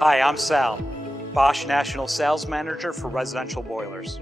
Hi, I'm Sal, Bosch National Sales Manager for Residential Boilers.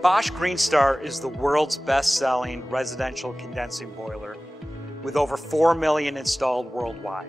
Bosch Greenstar is the world's best-selling residential condensing boiler with over 4 million installed worldwide.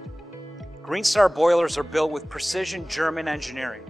Greenstar boilers are built with precision German engineering,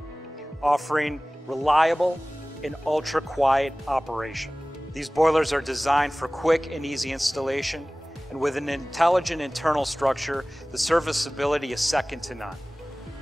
offering reliable and ultra-quiet operation. These boilers are designed for quick and easy installation, and with an intelligent internal structure, the serviceability is second to none.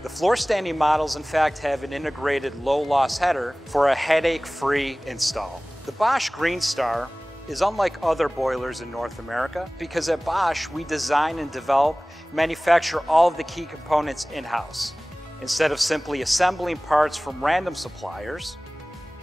The floor standing models in fact have an integrated low loss header for a headache free install. The Bosch Greenstar is unlike other boilers in North America because at Bosch we design and develop, manufacture all of the key components in-house. Instead of simply assembling parts from random suppliers,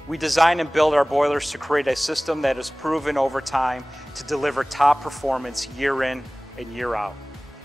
we design and build our boilers to create a system that is proven over time to deliver top performance year in and year out.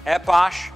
At Bosch,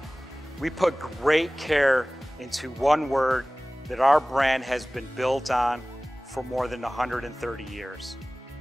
we put great care into one word that our brand has been built on for more than 130 years,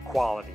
quality.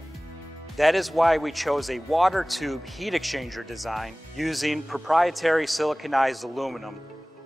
That is why we chose a water tube heat exchanger design using proprietary siliconized aluminum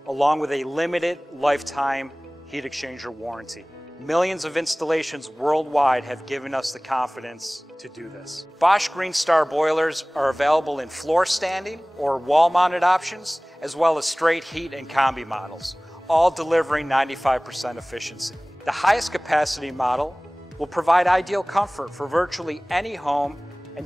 along with a limited lifetime heat exchanger warranty. Millions of installations worldwide have given us the confidence to do this. Bosch Greenstar boilers are available in floor standing or wall mounted options as well as straight heat and combi models, all delivering 95% efficiency. The highest capacity model will provide ideal comfort for virtually any home and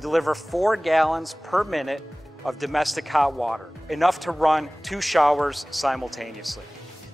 deliver four gallons per minute of domestic hot water, enough to run two showers simultaneously.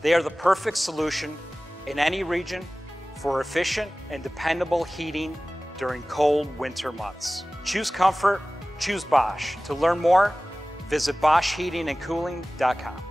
They are the perfect solution in any region for efficient and dependable heating during cold winter months. Choose comfort, choose Bosch. To learn more, visit boschheatingandcooling.com.